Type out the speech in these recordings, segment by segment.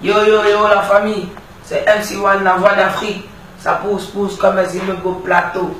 Yo yo yo la famille, c'est MC1 la voix d'Afrique. Ça pousse pousse comme un beau plateau.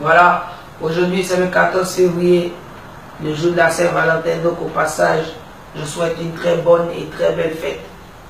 Voilà, aujourd'hui c'est le 14 février, le jour de la Saint-Valentin. Donc au passage, je souhaite une très bonne et très belle fête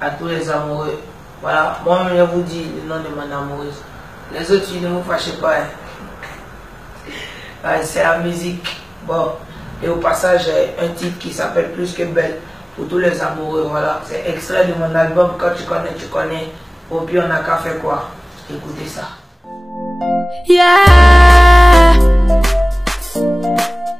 à tous les amoureux. Voilà, moi je vous dis le nom de mon amoureuse. Les autres, ne vous fâchez pas. Hein. c'est la musique. Bon, et au passage, un titre qui s'appelle Plus que belle pour tous les amoureux. Voilà, c'est extrait de mon album. Quand tu connais, tu connais. Au pire, on a qu'à faire quoi? Écoutez ça. Yeah.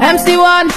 MC1.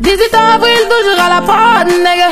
18 avril, toujours à la prod, nigga.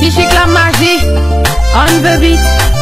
Fichique la magie, on the beat.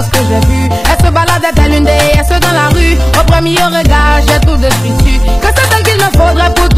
Lorsque j'ai vu. Elle se baladait telle une déesse dans la rue. Au premier regard j'ai tout de suite su Que c'est elle qu'il me faudrait pour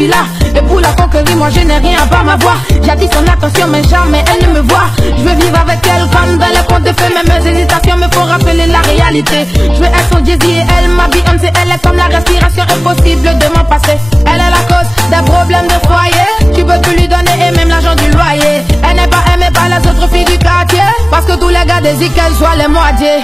grosse villa Et pour la conquérir, moi je n'ai rien à part ma voix. J'attire son attention mais jamais elle ne me voit. Je veux vivre avec elle comme dans les contes de fées. Mais mes hésitations me font rappeler la réalité. Je veux être son Jay-Z et elle ma Beyoncé Elle est comme la respiration impossible de mon passé Elle est la cause des problèmes de foyer. Tu peux plus lui donner et même l'argent du loyer. Elle n'est pas aimée par les autres filles du quartier. Parce que tous les gars désirent qu'elle soit les moitiés.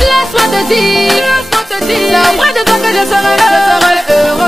Laisse-moi te dire C'est auprès de toi que je serai heureux.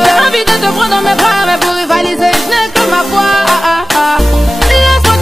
J'ai envie de te prendre dans mes bras Mais rivaliser, je n'ai que ma foi. Ah, ah, ah.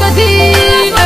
Te dire,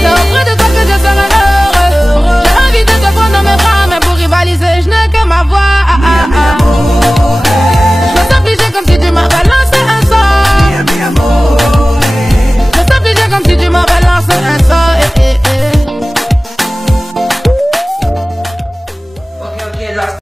c'est auprès de toi que je serai heureux. J'ai envie de te prendre dans mes bras, mais pour rivaliser, je n'ai que ma voix. Ah, ah, ah.